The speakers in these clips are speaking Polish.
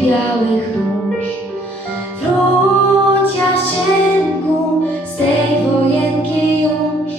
białych róż. Wróć, Jasieńku, z tej wojenki już.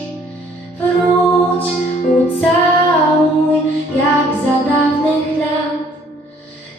Wróć, ucałuj, jak za dawnych lat.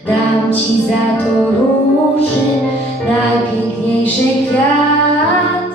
Dam ci za to róży najpiękniejszy kwiat.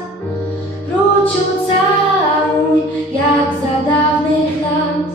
Wróć, ucałuj, jak za dawnych lat.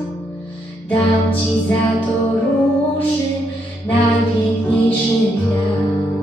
Dam ci za to róży najpiękniejszy kwiat.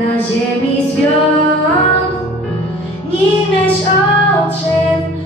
na ziemi zwiął, nim odszedł.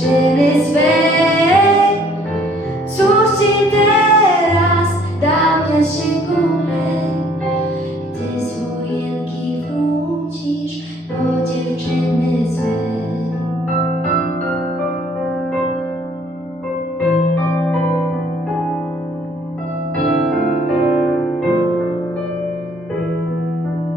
dziewczyny swej. Cóż ci teraz, Damian się góry, gdy z wojenki wrócisz dziewczyny.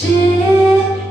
Czy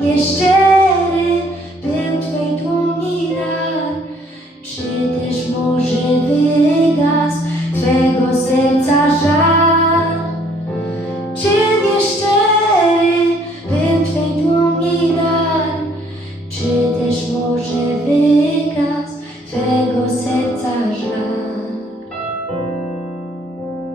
nieszczery był Twej dłoni dar? Czy